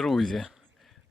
Друзі,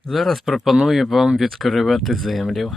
зараз пропоную вам відкривати землю.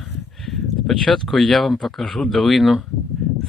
Спочатку я вам покажу долину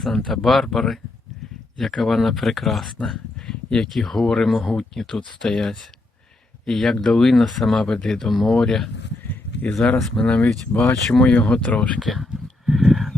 Санта-Барбари, яка вона прекрасна, які гори могутні тут стоять, і як долина сама веде до моря. І зараз ми навіть бачимо його трошки.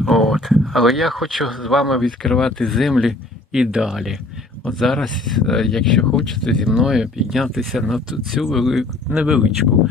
От. Але я хочу з вами відкривати землі і далі. От зараз, е, якщо хочете зі мною піднятися на цю велику, невеличку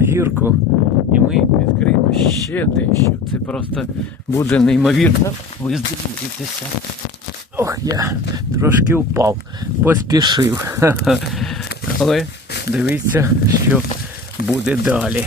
гірку, і ми відкриємо ще дещо. Це просто буде неймовірно. Ви здивуєтеся. Ох, я трошки впав, поспішив. Але дивіться, що буде далі.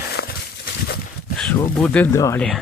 Що буде далі?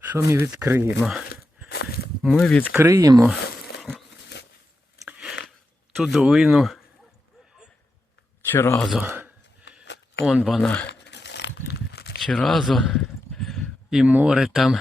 Що ми відкриємо? Ми відкриємо ту долину Черазу. Он вона. Черазу і море там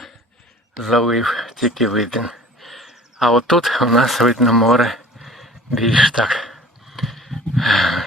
залив, тільки виден. А отут у нас видно море більш так.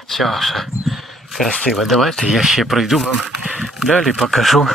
Чаша. Красиво. Давайте я ще пройду вам. Далі покажу.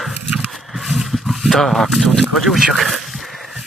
Так, тут колючок.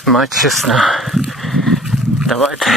Мать чесна. Давайте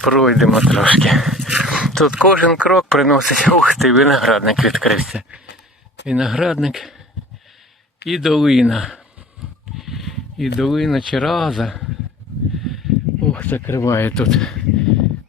пройдемо трошки. Тут кожен крок приносить. Ух ти, виноградник відкрився. Виноградник і долина. І долина Чераза. Ух, закриває тут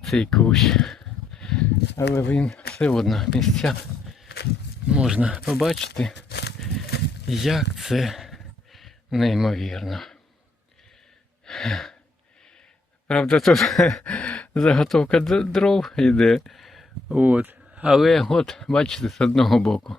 цей кущ. Але він все одно місця можна побачити, як це неймовірно. Правда, тут заготовка дров йде. От. Але от, бачите, з одного боку.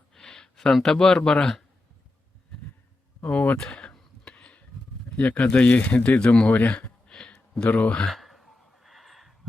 Санта-Барбара. От. Яка дає йде до моря дорога.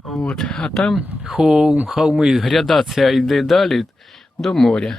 От. А там холм, холми, грядація йде далі до моря.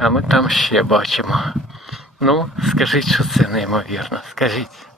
А ми там ще бачимо. Ну, скажіть, що це неймовірно. Скажіть.